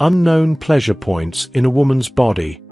Unknown pleasure points in a woman's body.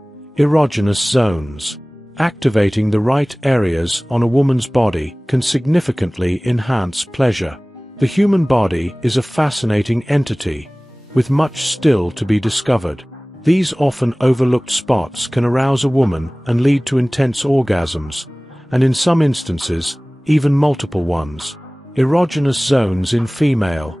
Erogenous zones. Activating the right areas on a woman's body can significantly enhance pleasure. The human body is a fascinating entity, with much still to be discovered. These often overlooked spots can arouse a woman and lead to intense orgasms, and in some instances, even multiple ones. Erogenous zones in female.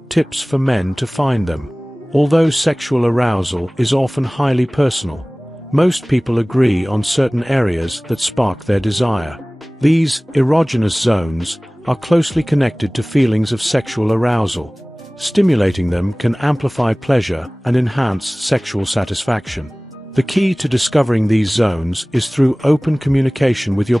Tips for men to find them. Although sexual arousal is often highly personal, most people agree on certain areas that spark their desire. These erogenous zones are closely connected to feelings of sexual arousal. Stimulating them can amplify pleasure and enhance sexual satisfaction. The key to discovering these zones is through open communication with your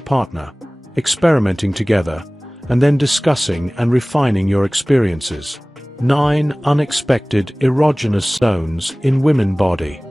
partner, experimenting together, and then discussing and refining your experiences. 9. Unexpected erogenous zones in women body.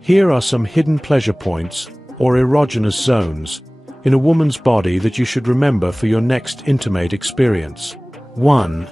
Here are some hidden pleasure points, or erogenous zones, in a woman's body that you should remember for your next intimate experience. 1.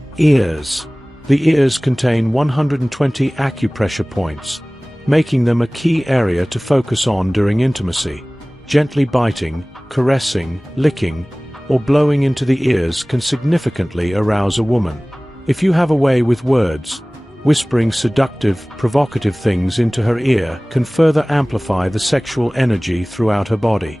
Ears. The ears contain 120 acupressure points, making them a key area to focus on during intimacy. Gently biting, caressing, licking, or blowing into the ears can significantly arouse a woman. If you have a way with words, whispering seductive, provocative things into her ear can further amplify the sexual energy throughout her body.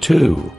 2.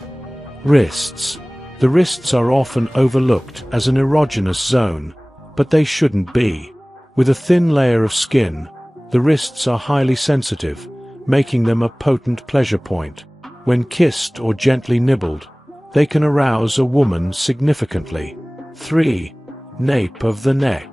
Wrists. The wrists are often overlooked as an erogenous zone, but they shouldn't be. With a thin layer of skin, the wrists are highly sensitive, making them a potent pleasure point. When kissed or gently nibbled, they can arouse a woman significantly. 3. Nape of the neck.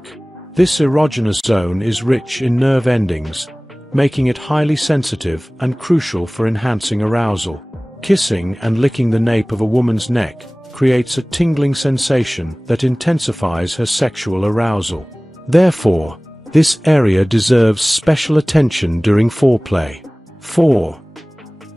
This erogenous zone is rich in nerve endings, making it highly sensitive and crucial for enhancing arousal. Kissing and licking the nape of a woman's neck creates a tingling sensation that intensifies her sexual arousal. Therefore, this area deserves special attention during foreplay. 4.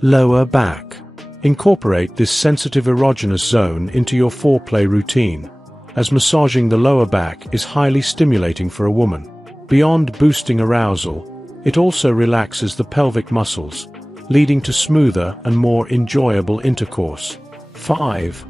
Lower back. Incorporate this sensitive erogenous zone into your foreplay routine as massaging the lower back is highly stimulating for a woman. Beyond boosting arousal, it also relaxes the pelvic muscles, leading to smoother and more enjoyable intercourse. 5.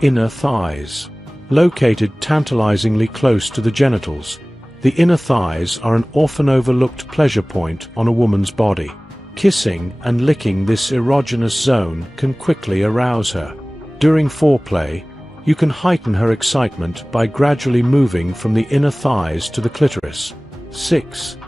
Inner thighs. Located tantalizingly close to the genitals, the inner thighs are an often overlooked pleasure point on a woman's body. Kissing and licking this erogenous zone can quickly arouse her. During foreplay, you can heighten her excitement by gradually moving from the inner thighs to the clitoris. 6.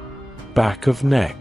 Back of neck.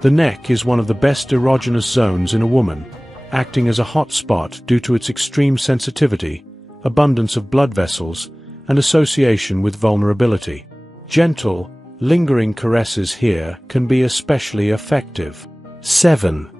The neck is one of the best erogenous zones in a woman, acting as a hot spot due to its extreme sensitivity, abundance of blood vessels, and association with vulnerability. Gentle, lingering caresses here can be especially effective. 7.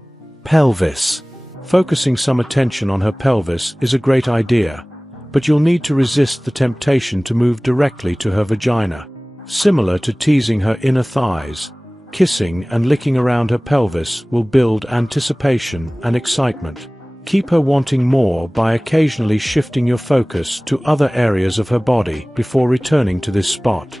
Pelvis. Focusing some attention on her pelvis is a great idea, but you'll need to resist the temptation to move directly to her vagina. Similar to teasing her inner thighs, kissing and licking around her pelvis will build anticipation and excitement. Keep her wanting more by occasionally shifting your focus to other areas of her body before returning to this spot.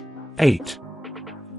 8.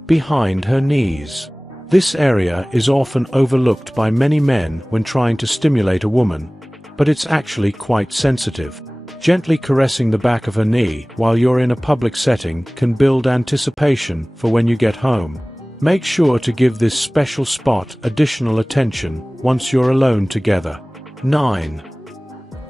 Behind her knees. This area is often overlooked by many men when trying to stimulate a woman, but it's actually quite sensitive. Gently caressing the back of her knee while you're in a public setting can build anticipation for when you get home. Make sure to give this special spot additional attention once you're alone together. 9.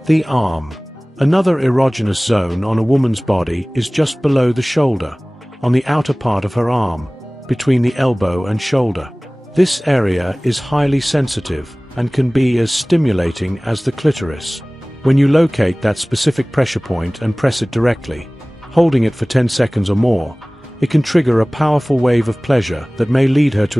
The arm. Another erogenous zone on a woman's body is just below the shoulder, on the outer part of her arm, between the elbow and shoulder. This area is highly sensitive and can be as stimulating as the clitoris. When you locate that specific pressure point and press it directly, holding it for 10 seconds or more, it can trigger a powerful wave of pleasure that may lead her to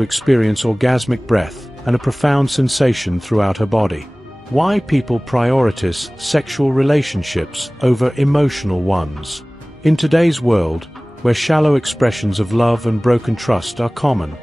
experience orgasmic breath and a profound sensation throughout her body. Why people prioritize sexual relationships over emotional ones. In today's world, where shallow expressions of love and broken trust are common,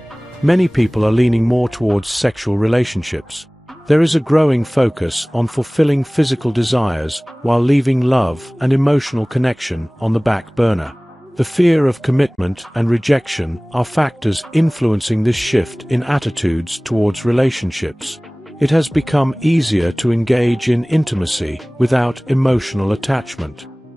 many people are leaning more towards sexual relationships. There is a growing focus on fulfilling physical desires while leaving love and emotional connection on the back burner. The fear of commitment and rejection are factors influencing this shift in attitudes towards relationships. It has become easier to engage in intimacy without emotional attachment.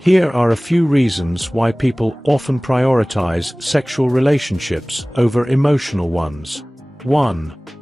Here are a few reasons why people often prioritize sexual relationships over emotional ones. 1.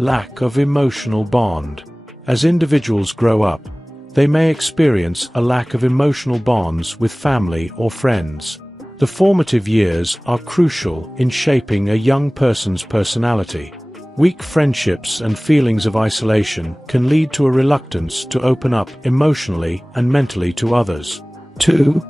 Lack of emotional bond. As individuals grow up, they may experience a lack of emotional bonds with family or friends. The formative years are crucial in shaping a young person's personality. Weak friendships and feelings of isolation can lead to a reluctance to open up emotionally and mentally to others. 2.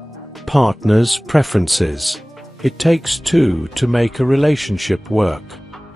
Partners' preferences. It takes two to make a relationship work.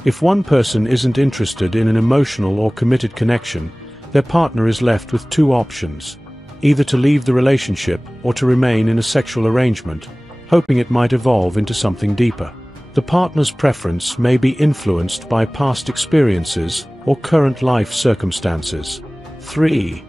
If one person isn't interested in an emotional or committed connection, their partner is left with two options, either to leave the relationship or to remain in a sexual arrangement, hoping it might evolve into something deeper. The partner's preference may be influenced by past experiences or current life circumstances. 3.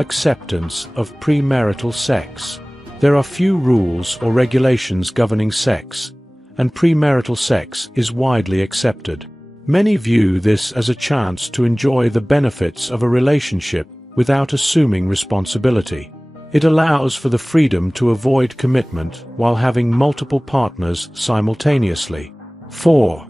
Acceptance of premarital sex. There are few rules or regulations governing sex, and premarital sex is widely accepted. Many view this as a chance to enjoy the benefits of a relationship without assuming responsibility. It allows for the freedom to avoid commitment while having multiple partners simultaneously. 4.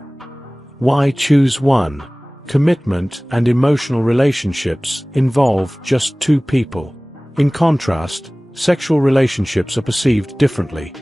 Why choose one? Commitment and emotional relationships involve just two people. In contrast, Sexual relationships are perceived differently.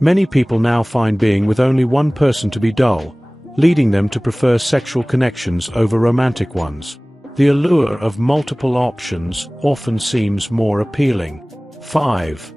Many people now find being with only one person to be dull, leading them to prefer sexual connections over romantic ones. The allure of multiple options often seems more appealing. 5.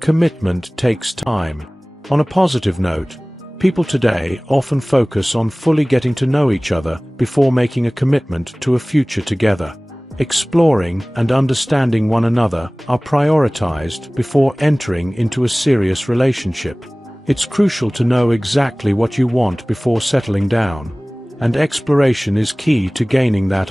Commitment takes time. On a positive note, people today often focus on fully getting to know each other before making a commitment to a future together exploring and understanding one another are prioritized before entering into a serious relationship. It's crucial to know exactly what you want before settling down, and exploration is key to gaining that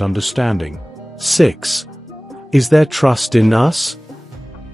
understanding. 6. Is there trust in us?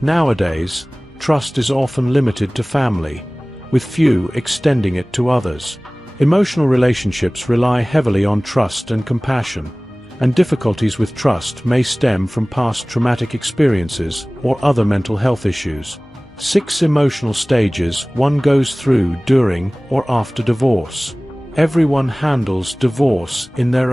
Nowadays, trust is often limited to family, with few extending it to others. Emotional relationships rely heavily on trust and compassion, and difficulties with trust may stem from past traumatic experiences or other mental health issues. Six emotional stages one goes through during or after divorce. Everyone handles divorce in their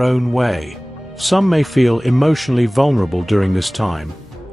own way. Some may feel emotionally vulnerable during this time,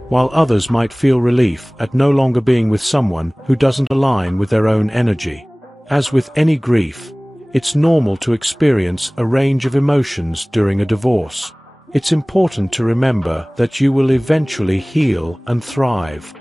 while others might feel relief at no longer being with someone who doesn't align with their own energy. As with any grief, it's normal to experience a range of emotions during a divorce. It's important to remember that you will eventually heal and thrive.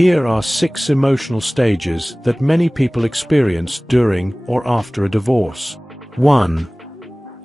Here are six emotional stages that many people experience during or after a divorce. 1.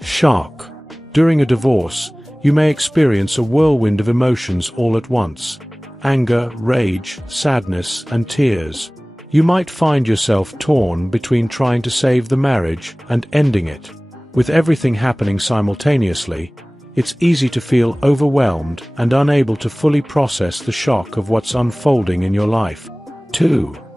Shock. During a divorce, you may experience a whirlwind of emotions all at once. Anger, rage, sadness, and tears. You might find yourself torn between trying to save the marriage and ending it. With everything happening simultaneously, it's easy to feel overwhelmed and unable to fully process the shock of what's unfolding in your life. 2.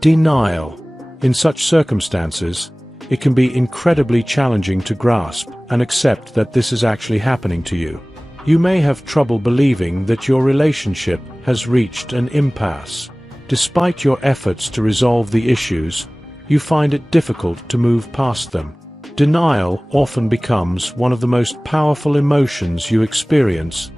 Denial. In such circumstances, it can be incredibly challenging to grasp and accept that this is actually happening to you. You may have trouble believing that your relationship has reached an impasse. Despite your efforts to resolve the issues, you find it difficult to move past them. Denial often becomes one of the most powerful emotions you experience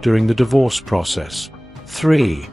during the divorce process. 3.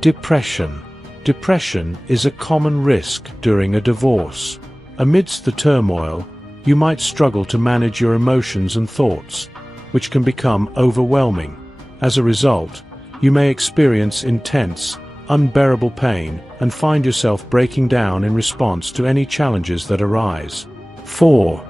Depression. Depression is a common risk during a divorce. Amidst the turmoil, you might struggle to manage your emotions and thoughts, which can become overwhelming. As a result, you may experience intense, unbearable pain and find yourself breaking down in response to any challenges that arise. 4.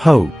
Hope.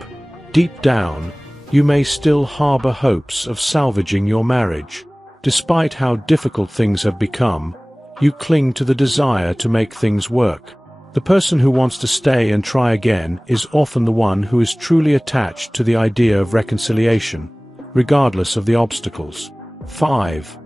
Deep down, you may still harbor hopes of salvaging your marriage. Despite how difficult things have become, you cling to the desire to make things work. The person who wants to stay and try again is often the one who is truly attached to the idea of reconciliation, regardless of the obstacles. 5.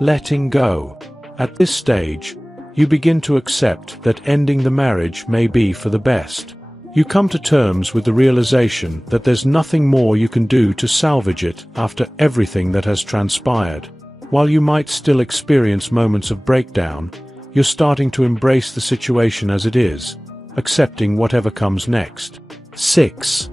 Letting go. At this stage, you begin to accept that ending the marriage may be for the best. You come to terms with the realization that there's nothing more you can do to salvage it after everything that has transpired. While you might still experience moments of breakdown, you're starting to embrace the situation as it is, accepting whatever comes next. 6.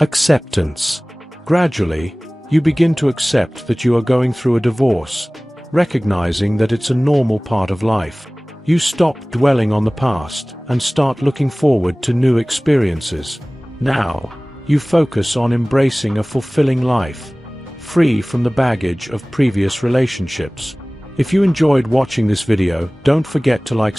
Acceptance. Gradually, you begin to accept that you are going through a divorce, recognizing that it's a normal part of life. You stop dwelling on the past and start looking forward to new experiences. Now, you focus on embracing a fulfilling life, free from the baggage of previous relationships. If you enjoyed watching this video, don't forget to like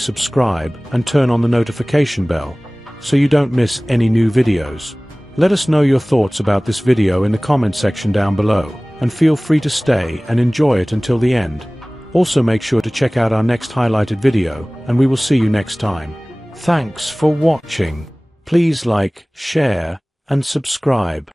subscribe and turn on the notification bell, so you don't miss any new videos. Let us know your thoughts about this video in the comment section down below, and feel free to stay and enjoy it until the end. Also make sure to check out our next highlighted video, and we will see you next time. Thanks for watching. Please like, share, and subscribe.